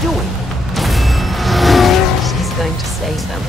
doing? She's going to save them.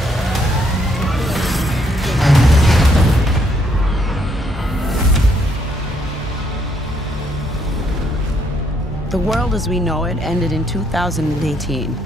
The world as we know it ended in 2018.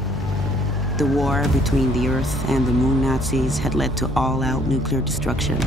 The war between the Earth and the Moon Nazis had led to all-out nuclear destruction.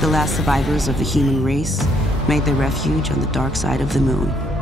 The last survivors of the human race made their refuge on the dark side of the moon.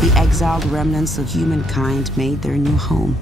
The exiled remnants of humankind made their new home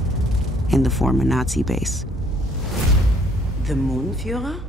in the former Nazi base. The Moonführer?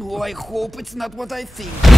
Oh, I hope it's not what I think. You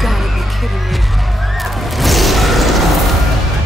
gotta be kidding me.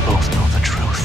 both know the truth.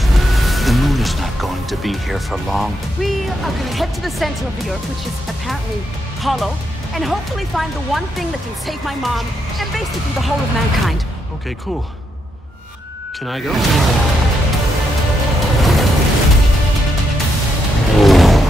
The moon is not going to be here for long. We are going to head to the center of the Earth, which is apparently hollow, and hopefully find the one thing that can save my mom and basically the whole of mankind. Okay, cool. Can I go?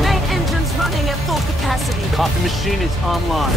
Main engines running at full capacity. Coffee machine is online.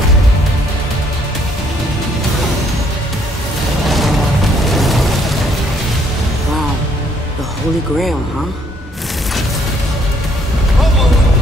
Wow, the Holy Grail, huh? Zeit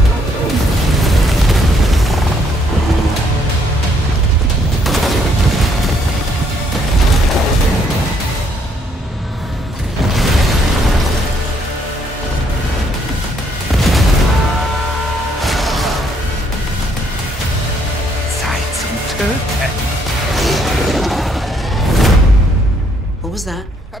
What was that? I,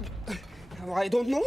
I don't know.